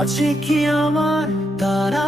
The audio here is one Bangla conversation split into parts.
আছে কি আমার? তারা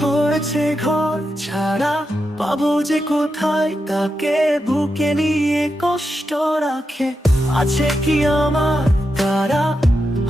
হয়েছে ঘর ছাড়া পাবো যে কোথায়? তাকে বুকে নিয়ে কষ্ট রাখে। আছে কি আমার? তারা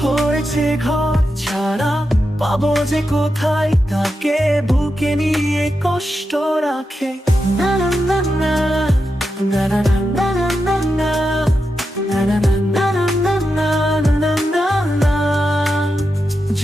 হয়েছে ঘর ছাড়া পাবো যে কোথায়? তাকে বুকে নিয়ে কষ্ট রাখে। না না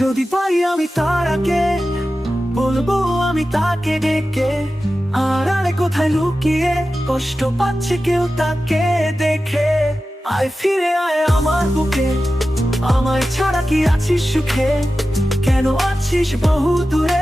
যদি পাই আমি তারাকে, বলব আমি তাকে ডেকে। আরে কোথায় লুকিয়ে কষ্ট পাচ্ছে কেউ তাকে দেখে। আয় ফিরে আয় আমার বুকে, আমায় ছাড়া কি আছিস সুখে? কেন আছিস বহু দূরে?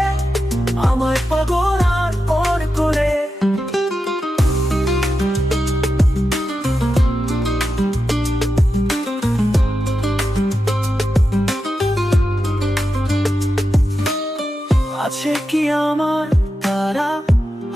আছে কি আমার তারা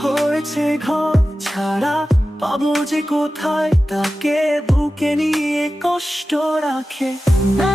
হয়েছে ঘর ছাড়া পাবো যে কোথায় তাকে বুকে নিয়ে কষ্ট রাখে না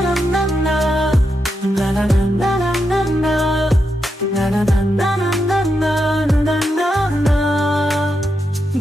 না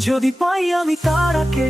যদি পাই আমি তারাকে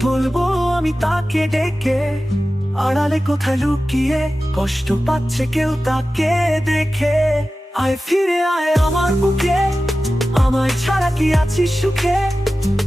বলব আমি তাকে ডেকে আড়ালে কোথায় লুকিয়ে কষ্ট পাচ্ছে কেউ তাকে দেখে আয় ফিরে আয় আমার বুকে। আমায় ছাড়া কি আছিস সুখে?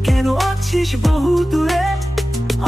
কেন আছিস বহু দূরে?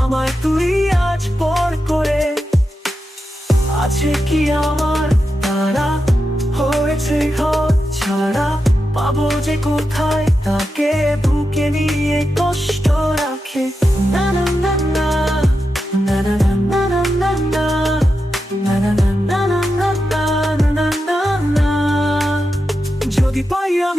আমায় তুই আজ পর করে। আছে কি আমার তারা? হয়েছে ঘর ছাড়া। পাবো যে কোথায় তাকে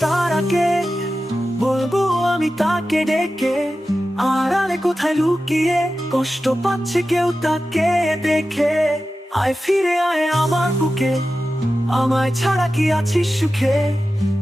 তারাকে, বলব আমি তাকে ডেকে। আড়ালে কোথায় লুকিয়ে কষ্ট পাচ্ছে কেউ তাকে দেখে। আয় ফিরে আয় আমার বুকে, আমায় ছাড়া কি আছিস সুখে?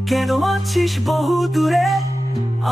কেন আছিস বহু দূরে?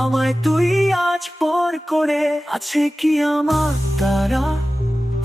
আমায় তুই আজ পর করে। আছে কি আমার তারা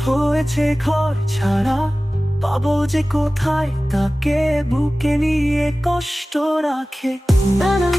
হয়েছে ঘর ছাড়া? পাবো যে কোথায় তাকে বুকে নিয়ে কষ্ট রাখে না না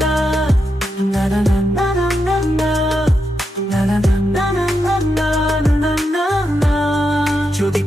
না যদি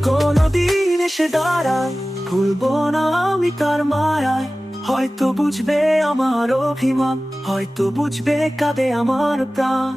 এসে দাঁড়ায় ভুলবো না আমি তার মায়ায় হয়তো বুঝবে আমার অভিমান হয়তো বুঝবে কাঁদে আমার প্রাণ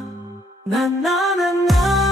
না না না না